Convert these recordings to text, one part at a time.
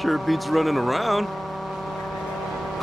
Sure beats running around.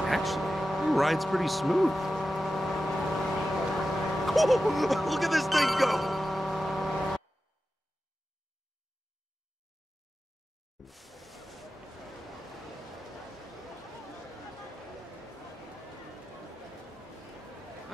Actually, your ride's pretty smooth. Look at this thing go!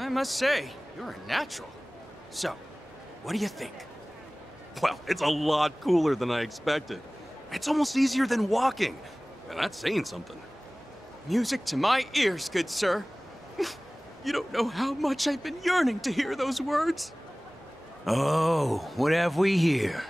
I must say, you're a natural. So, what do you think? Well, it's a lot cooler than I expected. It's almost easier than walking. And that's saying something. Music to my ears, good sir. you don't know how much I've been yearning to hear those words. Oh, what have we here?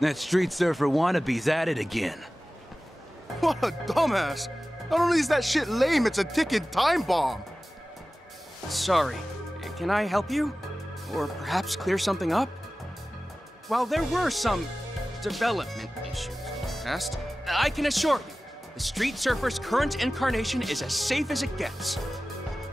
That street surfer wannabe's at it again. What a dumbass! Not only is that shit lame, it's a ticking time bomb. Sorry. Can I help you? Or perhaps clear something up? While there were some development issues in the past, I can assure you, the Street Surfer's current incarnation is as safe as it gets.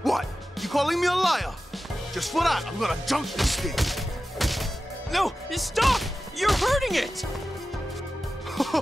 What? You calling me a liar? Just for that, I'm gonna junk this thing. No, stop! You're hurting it!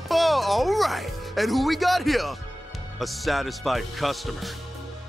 All right. And who we got here? A satisfied customer.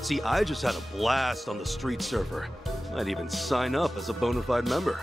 See, I just had a blast on the Street Surfer. Might even sign up as a bona fide member.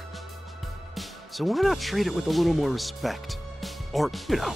So why not treat it with a little more respect? Or, you know,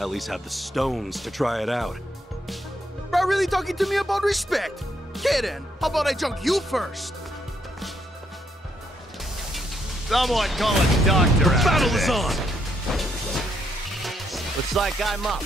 at least have the stones to try it out. Bro, really talking to me about respect? Kidding. How about I junk you first? Someone call a doctor The out battle of is this. on! Looks like I'm up.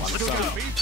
Want Let's some?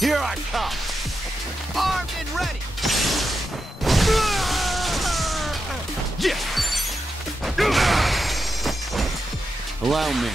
Here I come. Armed and ready. Yeah! Allow me.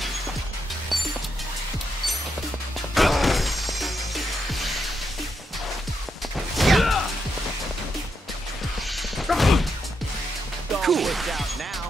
Cool. out now.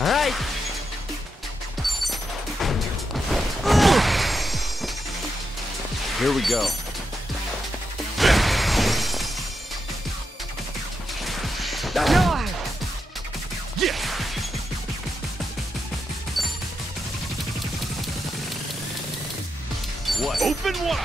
All right. Here we go. What? Open wide!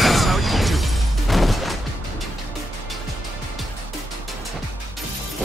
That's how you do it.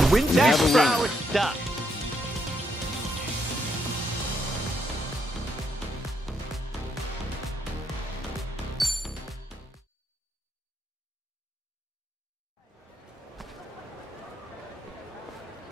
Wintax have a brow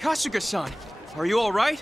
Kasuga-san, are you all right?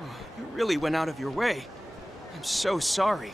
Oh, you really went out of your way. I'm so sorry.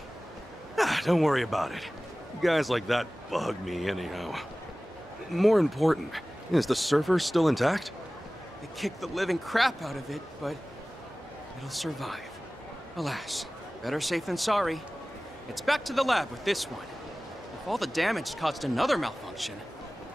Ah, don't worry about it. Guys like that bug me anyhow. More important, is the surfer still intact? They kicked the living crap out of it, but it'll survive. Alas, better safe than sorry. It's back to the lab with this one. If all the damage caused another malfunction,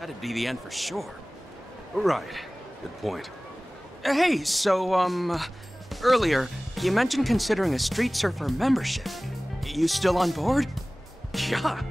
that'd be the end for sure. Right. Good point. Hey, so, um, earlier, you mentioned considering a Street Surfer membership. You still on board? Yeah,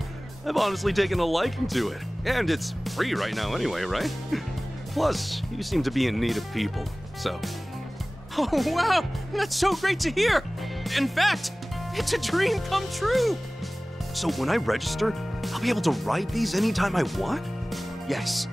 I've honestly taken a liking to it. And it's free right now anyway, right? Plus, you seem to be in need of people, so... Oh, wow! That's so great to hear! In fact, it's a dream come true! So when I register, I'll be able to ride these anytime I want? Yes.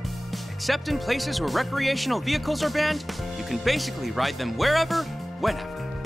Except in places where recreational vehicles are banned, you can basically ride them wherever, whenever.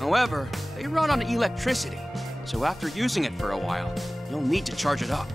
However, they run on electricity, so after using it for a while, you'll need to charge it up.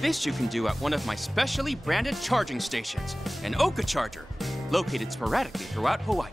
This you can do at one of my specially branded charging stations, an Oka charger, located sporadically throughout Hawaii.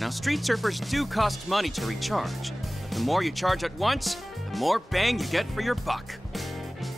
Now, street surfers do cost money to recharge, but the more you charge at once, the more bang you get for your buck.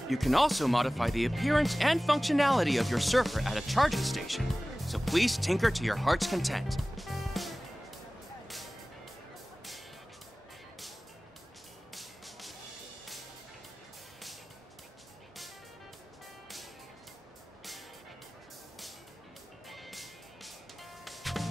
You can also modify the appearance and functionality of your surfer at a charging station, so please tinker to your heart's content.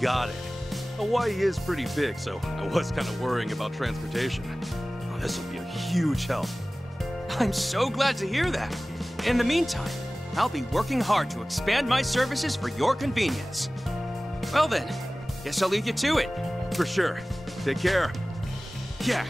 Got it. Hawaii is pretty big, so I was kind of worrying about transportation. Oh, this will be a huge help. I'm so glad to hear that. In the meantime, I'll be working hard to expand my services for your convenience. Well then, guess I'll leave you to it. For sure. Take care. Yeah,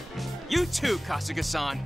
you too, Kasuga-san.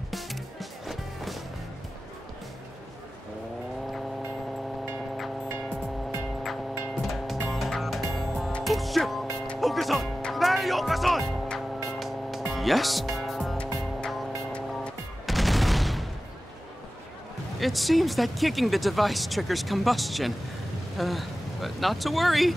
Oh shit! Okasan! Hey, Okasan! Yes? It seems that kicking the device triggers combustion. Uh, but not to worry.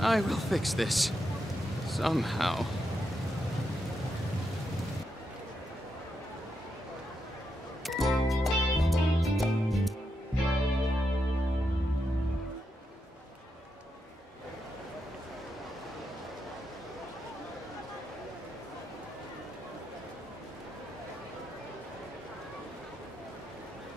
I will fix this. Somehow.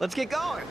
Let's get going.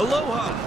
Aloha!